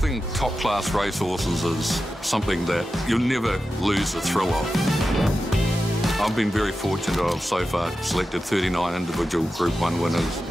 Having top-class racehorses is something that you'll never lose the thrill of. I've been very fortunate. I've so far selected 39 individual Group 1 winners.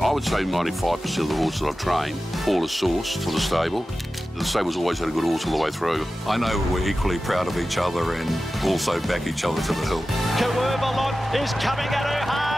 I would say 95% of the horses that I've trained, all are sourced for the stable. The stable's always had a good horse all the way through. I know we're equally proud of each other and also back each other to the hill. Coeurvolante is coming at her hard and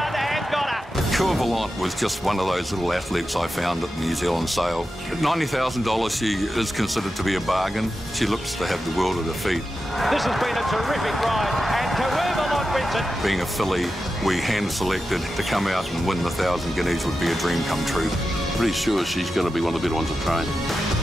got her. Was just one of those little athletes I found at the New Zealand sale. At $90,000, she is considered to be a bargain. She looks to have the world at her feet. This has been a terrific ride, and Coeurvolante wins it. Being a filly, we hand-selected to come out and win the 1,000 guineas would be a dream come true. Pretty sure she's going to be one of the better ones I've trained.